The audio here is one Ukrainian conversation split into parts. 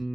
Улі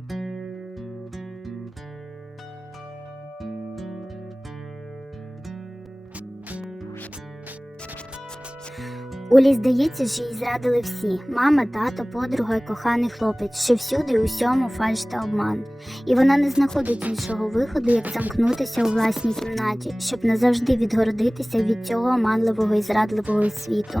здається, що їй зрадили всі: мама, тато, подруга і коханий хлопець, що всюди усьому фальш та обман. І вона не знаходить іншого виходу, як замкнутися у власній кімнаті, щоб назавжди відгородитися від цього оманливого і зрадливого світу.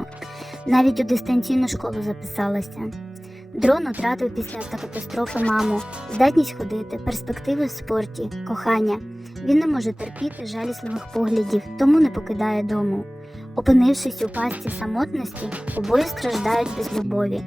Навіть у дистанційну школу записалася. Дрон втратив після автокатастрофи маму, здатність ходити, перспективи в спорті, кохання. Він не може терпіти жалісливих поглядів, тому не покидає дому. Опинившись у пастці самотності, обоє страждають без любові.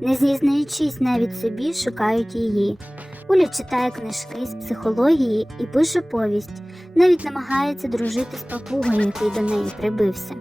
Не зізнаючись навіть собі, шукають її. Уля читає книжки з психології і пише повість, навіть намагається дружити з папугою, який до неї прибився.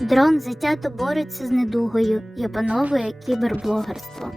Дрон затято бореться з недугою і опановує кіберблогерство.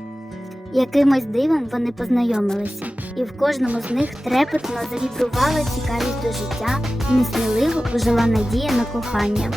Якимось дивом вони познайомилися, і в кожному з них трепетно завібрувала цікавість до життя несміливо ожила надія на кохання.